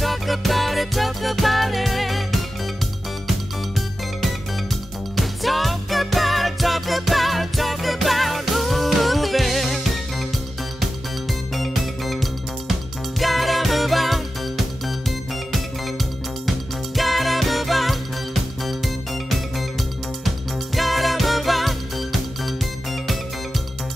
Talk about it, talk about it.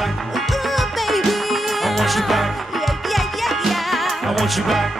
back. Ooh, baby. I want you back. Yeah, yeah, yeah, yeah. I want you back.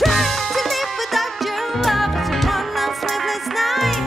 Trying to live without your love is night.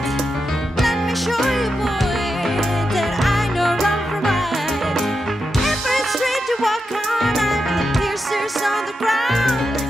Let me show you, boy, that I know walk on, piercers on the ground.